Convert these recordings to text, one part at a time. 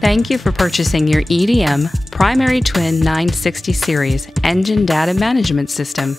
Thank you for purchasing your EDM Primary Twin 960 Series Engine Data Management System.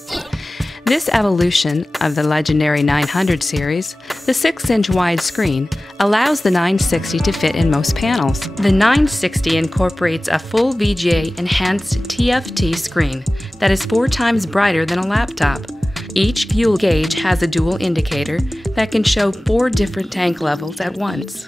This evolution of the legendary 900 series, the 6 inch wide screen allows the 960 to fit in most panels. The 960 incorporates a full VGA enhanced TFT screen that is four times brighter than a laptop. Each fuel gauge has a dual indicator that can show four different tank levels at once.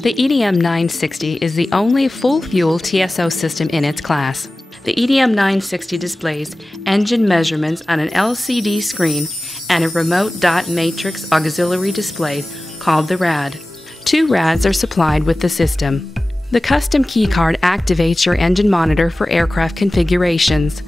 The EDM 960 is the only full fuel TSO system in its class. The EDM 960 displays engine measurements on an LCD screen and a remote dot matrix auxiliary display called the RAD. Two RADs are supplied with the system. The custom key card activates your engine monitor for aircraft configurations.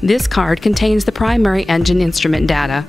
This card contains the primary engine instrument data.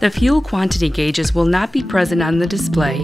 The fuel quantity gauges will not be present on the display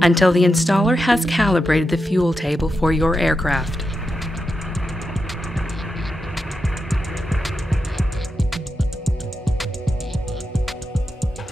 until the installer has calibrated the fuel table for your aircraft.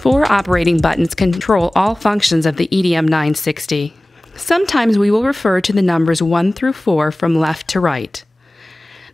Four operating buttons control all functions of the EDM 960. Sometimes we will refer to the numbers 1 through 4 from left to right.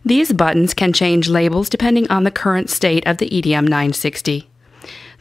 These buttons can change labels depending on the current state of the EDM 960.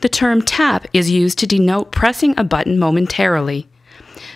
The term tap is used to denote pressing a button momentarily.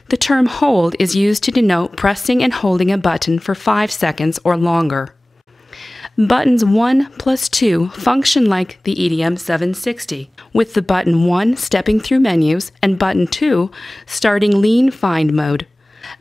The term hold is used to denote pressing and holding a button for 5 seconds or longer. Buttons 1 plus 2 function like the EDM 760, with the button 1 stepping through menus and button 2 starting lean find mode.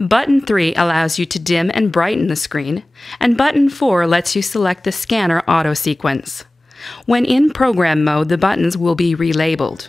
Button 3 allows you to dim and brighten the screen, and button 4 lets you select the scanner auto sequence. When in program mode, the buttons will be relabeled.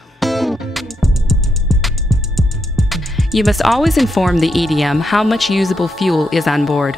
You must always inform the EDM how much usable fuel is on board.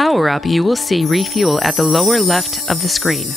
Power Up, you will see Refuel at the lower left of the screen.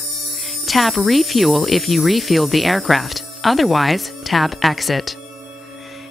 Tap Refuel if you refueled the aircraft, otherwise, tap Exit.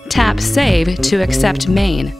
Tap Save to accept main.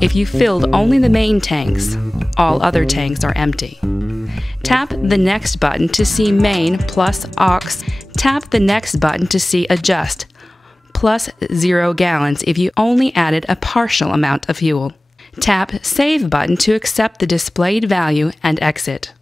If you filled only the main tanks, all other tanks are empty. Tap the next button to see main plus aux. Tap the next button to see adjust plus zero gallons if you only added a partial amount of fuel. Tap Save button to accept the displayed value and exit.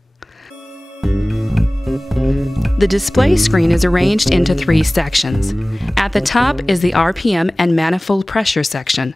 The display screen is arranged into three sections. At the top is the RPM and manifold pressure section.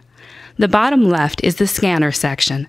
The bottom left is the scanner section,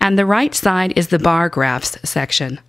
and the right side is the bar graphs section.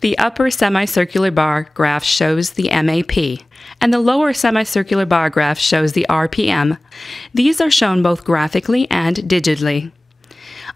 The upper semicircular bar graph shows the MAP, and the lower semicircular bar graph shows the RPM. These are shown both graphically and digitally.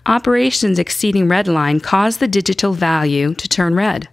Operations exceeding red line cause the digital value to turn red.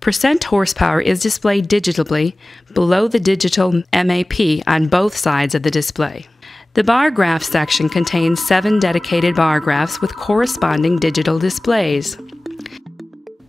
Percent horsepower is displayed digitally below the digital MAP on both sides of the display. The bar graph section contains seven dedicated bar graphs with corresponding digital displays.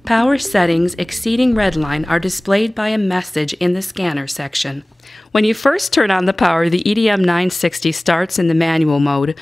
Power settings exceeding redline are displayed by a message in the scanner section. When you first turn on the power, the EDM 960 starts in the manual mode,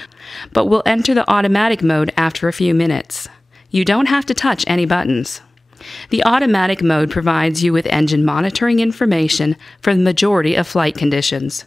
but will enter the automatic mode after a few minutes. You don't have to touch any buttons. The automatic mode provides you with engine monitoring information for the majority of flight conditions.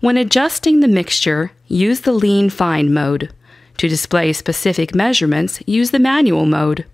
When adjusting the mixture, use the lean find mode. To display specific measurements, use the manual mode.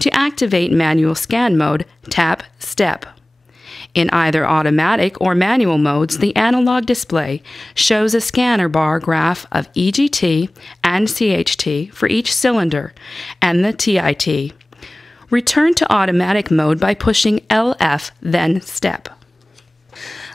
To activate manual scan mode, tap Step. In either automatic or manual modes, the analog display shows a scanner bar graph of EGT and CHT for each cylinder and the TIT. Return to automatic mode by pushing LF, then Step.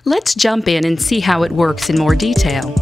Let's jump in and see how it works in more detail.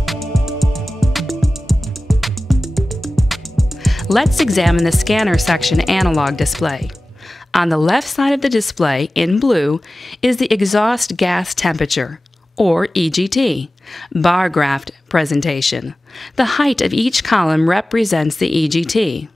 Let's examine the scanner section analog display. On the left side of the display, in blue, is the exhaust gas temperature, or EGT, bar graphed presentation. The height of each column represents the EGT.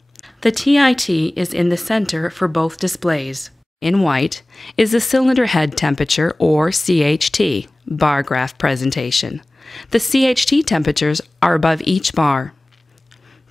The TIT is in the center for both displays. In white is the cylinder head temperature, or CHT, bar graph presentation. The CHT temperatures are above each bar.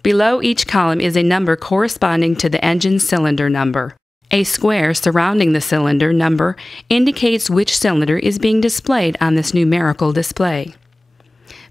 Below each column is a number corresponding to the engine cylinder number. A square surrounding the cylinder number indicates which cylinder is being displayed on this numerical display.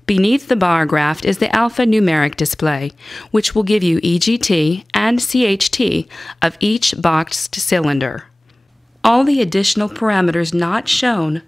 Beneath the bar graph is the alphanumeric display, which will give you EGT and CHT of each boxed cylinder. All the additional parameters not shown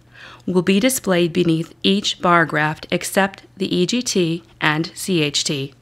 will be displayed beneath each bar graph except the EGT and CHT.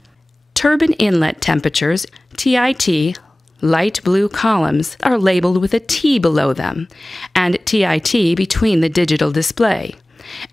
Turbine inlet temperatures, TIT, light blue columns are labeled with a T below them and TIT between the digital display,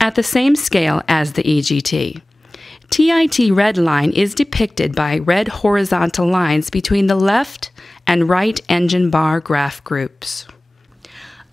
at the same scale as the EGT. TIT red line is depicted by red horizontal lines between the left and right engine bar graph groups.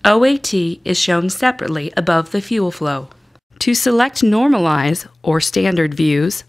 OAT is shown separately above the fuel flow. To select Normalize or Standard Views,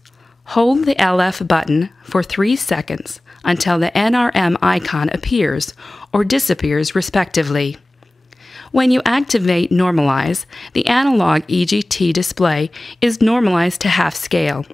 hold the LF button for 3 seconds until the NRM icon appears or disappears respectively. When you activate Normalize, the analog EGT display is normalized to half scale.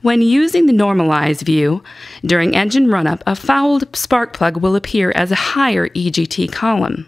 When using the Normalize view, during engine runup, a fouled spark plug will appear as a higher EGT column.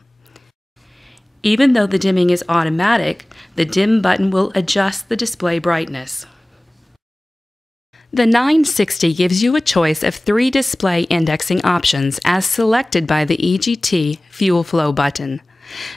Even though the dimming is automatic, the dim button will adjust the display brightness. The 960 gives you a choice of three display indexing options as selected by the EGT Fuel Flow button.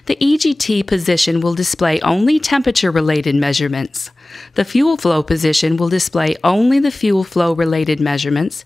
The EGT position will display only temperature related measurements. The fuel flow position will display only the fuel flow related measurements,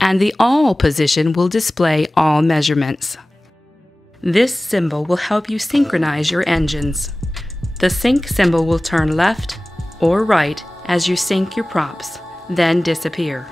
and the All position will display all measurements. This symbol will help you synchronize your engines. The sync symbol will turn left or right as you sync your props, then disappear.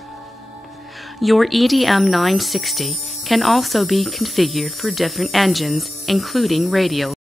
Your EDM 960 can also be configured for different engines, including radial.